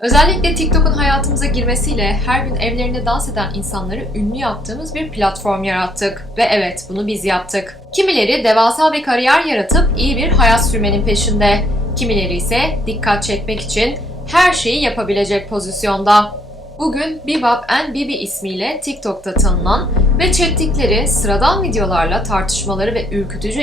Özellikle TikTok'un hayatımıza girmesiyle her gün evlerinde dans eden insanları ünlü yaptığımız bir platform yarattık. Ve evet bunu biz yaptık. Kimileri devasa bir kariyer yaratıp iyi bir hayat sürmenin peşinde. Kimileri ise dikkat çekmek için her şeyi yapabilecek pozisyonda. Bugün Bebop and Bibi ismiyle TikTok'ta tanınan ve çektikleri sıradan videolarla tartışmaları ve ürkütücü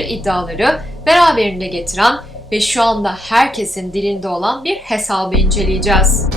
iddiaları beraberinde getiren ve şu anda herkesin dilinde olan bir hesabı inceleyeceğiz.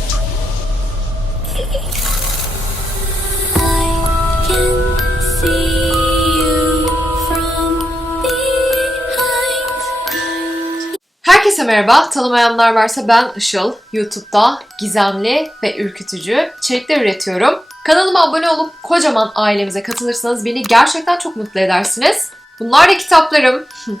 Herkese merhaba, tanımayanlar varsa ben Işıl. YouTube'da gizemli ve ürkütücü içerikler üretiyorum. Kanalıma abone olup kocaman ailemize katılırsanız beni gerçekten çok mutlu edersiniz. Bunlar da kitaplarım.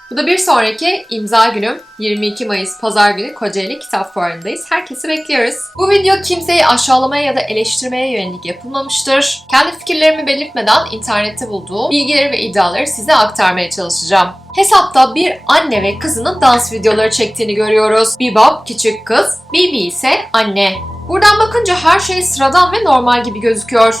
Bu da bir sonraki imza günüm. 22 Mayıs Pazar günü Kocaeli Kitap Fuarı'ndayız. Herkesi bekliyoruz. Bu video kimseyi aşağılamaya ya da eleştirmeye yönelik yapılmamıştır. Kendi fikirlerimi belirtmeden internette bulduğum bilgileri ve iddiaları size aktarmaya çalışacağım. Hesapta bir anne ve kızının dans videoları çektiğini görüyoruz. Bebop küçük kız, Bibi ise anne. Buradan bakınca her şey sıradan ve normal gibi gözüküyor.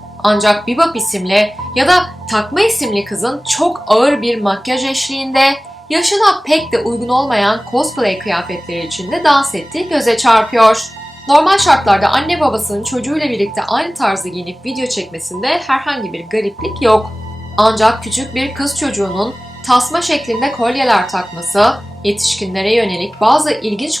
Ancak Bebop isimli ya da Takma isimli kızın çok ağır bir makyaj eşliğinde yaşına pek de uygun olmayan cosplay kıyafetleri içinde dans ettiği göze çarpıyor. Normal şartlarda anne babasının çocuğuyla birlikte aynı tarzda giyinip video çekmesinde herhangi bir gariplik yok. Ancak küçük bir kız çocuğunun tasma şeklinde kolyeler takması, yetişkinlere yönelik bazı ilginç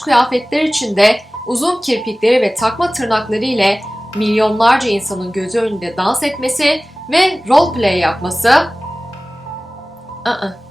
kıyafetler içinde uzun kirpikleri ve takma tırnakları ile milyonlarca insanın gözü önünde dans etmesi ve roleplay yapması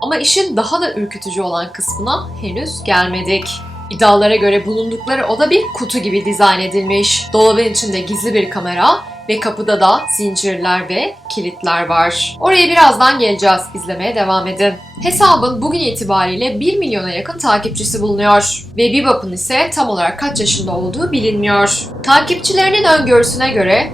ama işin daha da ürkütücü olan kısmına henüz gelmedik. İddialara göre bulundukları oda bir kutu gibi dizayn edilmiş. Dolabın içinde gizli bir kamera ve kapıda da zincirler ve kilitler var. Oraya birazdan geleceğiz. İzlemeye devam edin. Hesabın bugün itibariyle 1 milyona yakın takipçisi bulunuyor. Ve Bebop'un ise tam olarak kaç yaşında olduğu bilinmiyor. Takipçilerinin öngörüsüne göre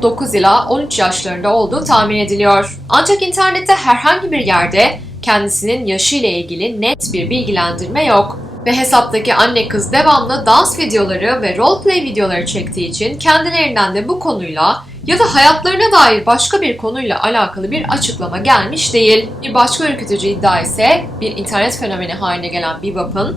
9 ila 13 yaşlarında olduğu tahmin ediliyor. Ancak internette herhangi bir yerde kendisinin yaşı ile ilgili net bir bilgilendirme yok. Ve hesaptaki anne kız devamlı dans videoları ve roleplay videoları çektiği için kendilerinden de bu konuyla ya da hayatlarına dair başka bir konuyla alakalı bir açıklama gelmiş değil. Bir başka ürkütücü iddia ise bir internet fenomeni haline gelen Bebop'un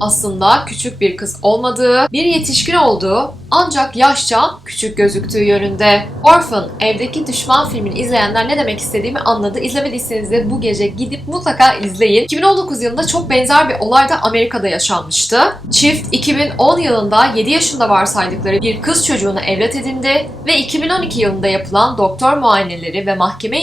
aslında küçük bir kız olmadığı, bir yetişkin olduğu ancak yaşça küçük gözüktüğü yönünde. Orphan, Evdeki Düşman filmini izleyenler ne demek istediğimi anladı. İzlemediyseniz de bu gece gidip mutlaka izleyin. 2019 yılında çok benzer bir olay da Amerika'da yaşanmıştı. Çift 2010 yılında 7 yaşında varsaydıkları bir kız çocuğunu evlat edindi ve 2012 yılında yapılan doktor muayeneleri ve mahkeme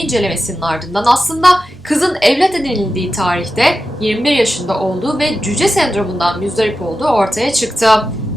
incelemesinin ardından aslında kızın evlat edinildiği tarihte 21 yaşında olduğu ve cüce sendromundan müzdarip olduğu ortaya çıktı.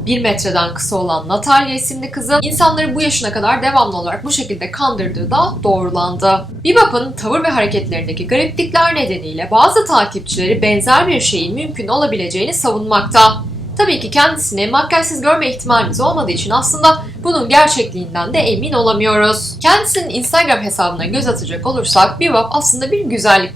1 metreden kısa olan Natalya isimli kızın insanları bu yaşına kadar devamlı olarak bu şekilde kandırdığı da doğrulandı. Bebop'un tavır ve hareketlerindeki gariplikler nedeniyle bazı takipçileri benzer bir şeyin mümkün olabileceğini savunmakta. Tabii ki kendisini makyajsız görme ihtimalimiz olmadığı için aslında bunun gerçekliğinden de emin olamıyoruz. Kendisinin Instagram hesabına göz atacak olursak Bebop aslında bir güzellik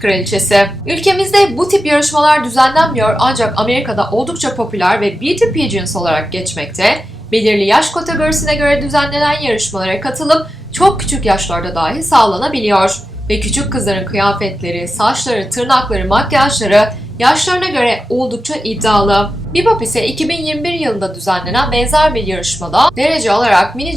kraliçesi. Ülkemizde bu tip yarışmalar düzenlenmiyor ancak Amerika'da oldukça popüler ve beauty pageants olarak geçmekte. Belirli yaş kategorisine göre düzenlenen yarışmalara katılıp çok küçük yaşlarda dahi sağlanabiliyor. Ve küçük kızların kıyafetleri, saçları, tırnakları, makyajları yaşlarına göre oldukça iddialı. Bebop ise 2021 yılında düzenlenen benzer bir yarışmada derece alarak Mini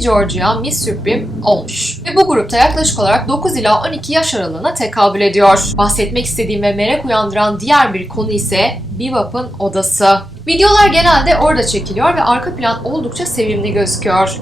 Georgia Miss Supreme olmuş. Ve bu grupta yaklaşık olarak 9 ila 12 yaş aralığına tekabül ediyor. Bahsetmek istediğim ve merak uyandıran diğer bir konu ise Bebop'un odası. Videolar genelde orada çekiliyor ve arka plan oldukça sevimli gözüküyor.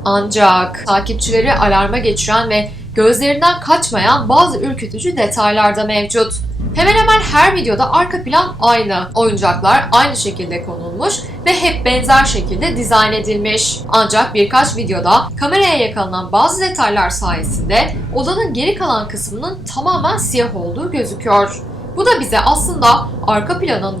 Ancak takipçileri alarma geçiren ve gözlerinden kaçmayan bazı ürkütücü detaylar da mevcut. Hemen hemen her videoda arka plan aynı. Oyuncaklar aynı şekilde konulmuş ve hep benzer şekilde dizayn edilmiş. Ancak birkaç videoda kameraya yakalanan bazı detaylar sayesinde odanın geri kalan kısmının tamamen siyah olduğu gözüküyor. Bu da bize aslında arka planın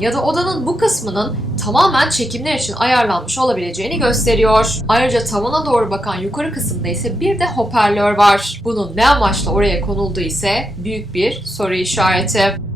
ya da odanın bu kısmının tamamen çekimler için ayarlanmış olabileceğini gösteriyor. Ayrıca tavana doğru bakan yukarı kısımda ise bir de hoparlör var. Bunun ne amaçla oraya konulduğu ise büyük bir soru işareti.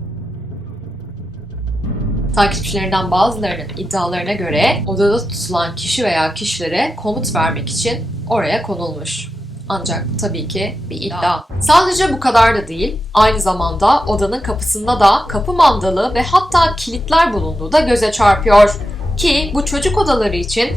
Takipçilerinden bazılarının iddialarına göre odada tutulan kişi veya kişilere komut vermek için oraya konulmuş. Ancak tabii ki bir iddia. Sadece bu kadar da değil, aynı zamanda odanın kapısında da kapı mandalı ve hatta kilitler bulunduğu da göze çarpıyor. Ki bu çocuk odaları için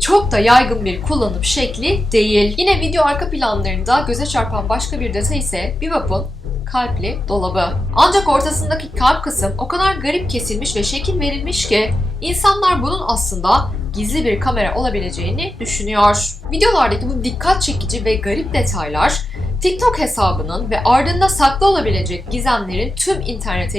çok da yaygın bir kullanım şekli değil. Yine video arka planlarında göze çarpan başka bir detay ise Bebop'un kalpli dolabı. Ancak ortasındaki kalp kısım o kadar garip kesilmiş ve şekil verilmiş ki insanlar bunun aslında gizli bir kamera olabileceğini düşünüyor. Videolardaki bu dikkat çekici ve garip detaylar TikTok hesabının ve ardında saklı olabilecek gizemlerin tüm internete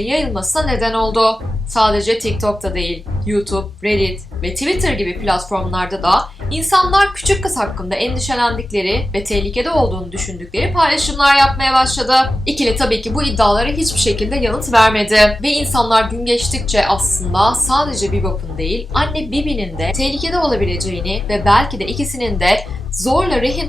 yayılmasına neden oldu. Sadece TikTok'ta değil, YouTube, Reddit ve Twitter gibi platformlarda da insanlar küçük kız hakkında endişelendikleri ve tehlikede olduğunu düşündükleri paylaşımlar yapmaya başladı. İkili tabii ki bu iddialara hiçbir şekilde yanıt vermedi ve insanlar gün geçtikçe aslında sadece Bebop'un değil, anne Bibi'nin de tehlikede olabileceğini ve belki de ikisinin de zorla rehin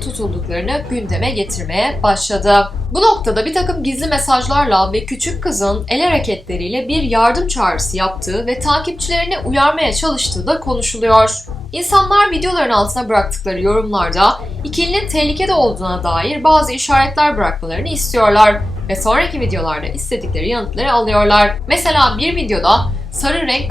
tutulduklarını gündeme getirmeye başladı. Bu noktada bir takım gizli mesajlarla ve küçük kızın el hareketleriyle bir yardım çağrısı yaptığı ve takipçilerini uyarmaya çalıştığı da konuşuluyor. İnsanlar videoların altına bıraktıkları yorumlarda ikilinin tehlikede olduğuna dair bazı işaretler bırakmalarını istiyorlar ve sonraki videolarda istedikleri yanıtları alıyorlar. Mesela bir videoda sarı renk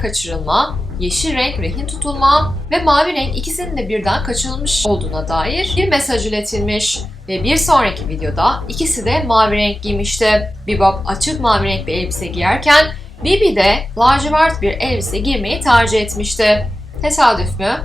kaçırılma, yeşil renk rehin tutulma ve mavi renk ikisinin de birden kaçırılmış olduğuna dair bir mesaj iletilmiş. Ve bir sonraki videoda ikisi de mavi renk giymişti. Bebop açık mavi renk bir elbise giyerken Bibi de lacivert bir elbise giymeyi tercih etmişti. Tesadüf mü?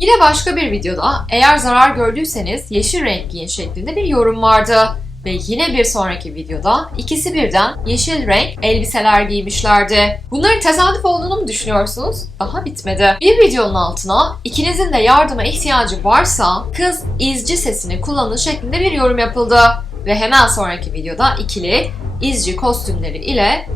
Yine başka bir videoda eğer zarar gördüyseniz yeşil renk giyin şeklinde bir yorum vardı. Ve yine bir sonraki videoda ikisi birden yeşil renk elbiseler giymişlerdi. Bunların tesadüf olduğunu mu düşünüyorsunuz? Daha bitmedi. Bir videonun altına ikinizin de yardıma ihtiyacı varsa kız izci sesini kullanın şeklinde bir yorum yapıldı. Ve hemen sonraki videoda ikili izci kostümleri ile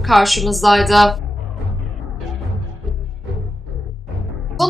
karşımızdaydı.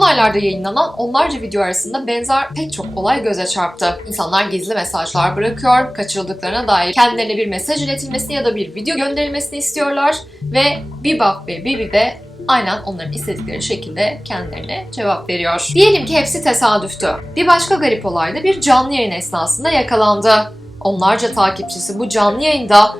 Son aylarda yayınlanan onlarca video arasında benzer pek çok olay göze çarptı. İnsanlar gizli mesajlar bırakıyor, kaçırıldıklarına dair kendilerine bir mesaj iletilmesini ya da bir video gönderilmesini istiyorlar ve Bebop ve Bibi de aynen onların istedikleri şekilde kendilerine cevap veriyor. Diyelim ki hepsi tesadüftü. Bir başka garip olay da bir canlı yayın esnasında yakalandı. Onlarca takipçisi bu canlı yayında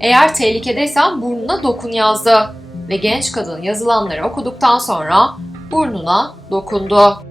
eğer tehlikedeysen burnuna dokun yazdı ve genç kadın yazılanları okuduktan sonra burnuna dokundu.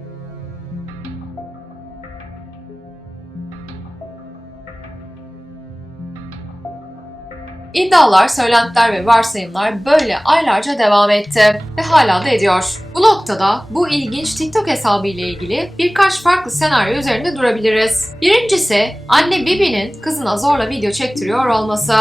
İddialar, söylentiler ve varsayımlar böyle aylarca devam etti ve hala da ediyor. Bu noktada bu ilginç TikTok hesabı ile ilgili birkaç farklı senaryo üzerinde durabiliriz. Birincisi anne Bibi'nin kızına zorla video çektiriyor olması.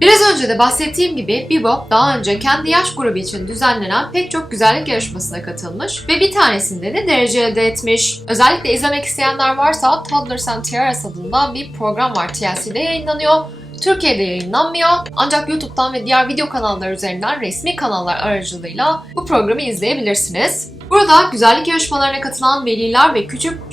Biraz önce de bahsettiğim gibi Bebop daha önce kendi yaş grubu için düzenlenen pek çok güzellik yarışmasına katılmış ve bir tanesinde de derece elde etmiş. Özellikle izlemek isteyenler varsa Toddlers and Tiaras adında bir program var TLC'de yayınlanıyor. Türkiye'de yayınlanmıyor ancak YouTube'dan ve diğer video kanalları üzerinden resmi kanallar aracılığıyla bu programı izleyebilirsiniz. Burada güzellik yarışmalarına katılan veliler ve küçük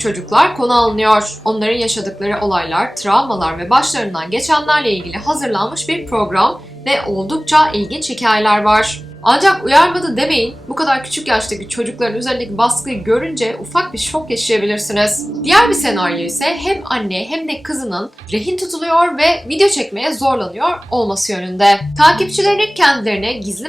çocuklar konu alınıyor. Onların yaşadıkları olaylar, travmalar ve başlarından geçenlerle ilgili hazırlanmış bir program ve oldukça ilginç hikayeler var. Ancak uyarmadı demeyin, bu kadar küçük yaştaki çocukların üzerindeki baskıyı görünce ufak bir şok yaşayabilirsiniz. Diğer bir senaryo ise hem anne hem de kızının rehin tutuluyor ve video çekmeye zorlanıyor olması yönünde. Takipçilerinin kendilerine gizli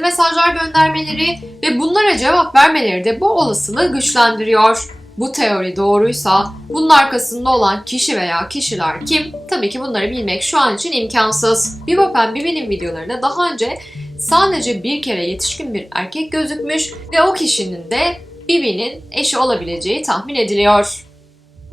mesajlar göndermeleri ve bunlara cevap vermeleri de bu olasılığı güçlendiriyor. Bu teori doğruysa bunun arkasında olan kişi veya kişiler kim? Tabii ki bunları bilmek şu an için imkansız. Bebop and Bibi'nin videolarında daha önce sadece bir kere yetişkin bir erkek gözükmüş ve o kişinin de Bibi'nin eşi olabileceği tahmin ediliyor.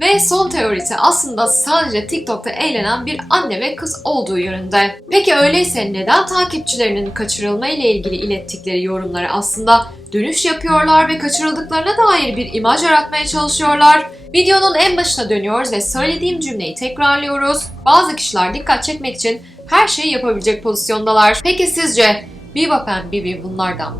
Ve son teorisi aslında sadece TikTok'ta eğlenen bir anne ve kız olduğu yönünde. Peki öyleyse neden takipçilerinin kaçırılma ile ilgili ilettikleri yorumlara aslında dönüş yapıyorlar ve kaçırıldıklarına dair bir imaj yaratmaya çalışıyorlar? Videonun en başına dönüyoruz ve söylediğim cümleyi tekrarlıyoruz. Bazı kişiler dikkat çekmek için her şeyi yapabilecek pozisyondalar. Peki sizce Bebop and Bibi bunlardan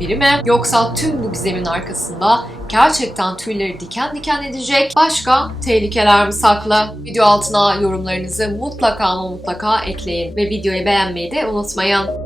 biri mi? Yoksa tüm bu gizemin arkasında gerçekten tüyleri diken diken edecek başka tehlikeler mi saklı? Video altına yorumlarınızı mutlaka ama mutlaka ekleyin ve videoyu beğenmeyi de unutmayın.